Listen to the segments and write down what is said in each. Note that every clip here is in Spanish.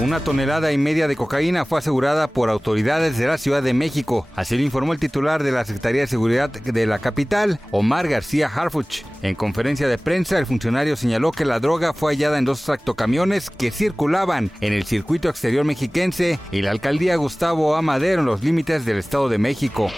Una tonelada y media de cocaína fue asegurada por autoridades de la Ciudad de México. Así lo informó el titular de la Secretaría de Seguridad de la capital, Omar García Harfuch. En conferencia de prensa, el funcionario señaló que la droga fue hallada en dos tractocamiones que circulaban en el circuito exterior mexiquense y la alcaldía Gustavo Amadero en los límites del Estado de México.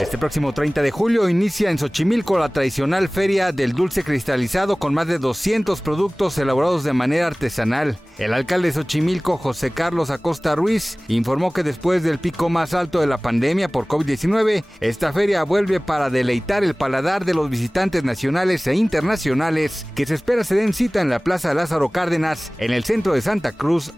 Este próximo 30 de julio inicia en Xochimilco la tradicional feria del dulce cristalizado con más de 200 productos elaborados de manera artesanal. El alcalde de Xochimilco, José Carlos Acosta Ruiz, informó que después del pico más alto de la pandemia por COVID-19, esta feria vuelve para deleitar el paladar de los visitantes nacionales e internacionales que se espera se den cita en la Plaza Lázaro Cárdenas, en el centro de Santa Cruz,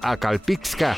Acalpixca.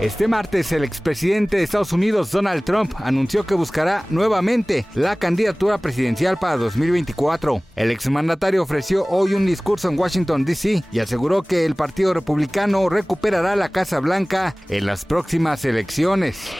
Este martes, el expresidente de Estados Unidos, Donald Trump, anunció que buscará nuevamente la candidatura presidencial para 2024. El exmandatario ofreció hoy un discurso en Washington, D.C. y aseguró que el Partido Republicano recuperará la Casa Blanca en las próximas elecciones.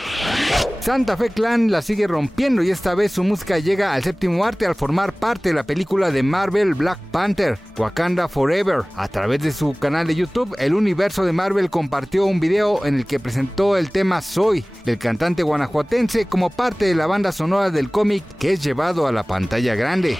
Santa Fe Clan la sigue rompiendo y esta vez su música llega al séptimo arte al formar parte de la película de Marvel Black Panther, Wakanda Forever. A través de su canal de YouTube, el universo de Marvel compartió un video en el que presentó el tema Soy del cantante guanajuatense como parte de la banda sonora del cómic que es llevado a la pantalla grande.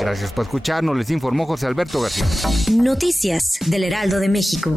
Gracias por escucharnos, les informó José Alberto García. Noticias del Heraldo de México.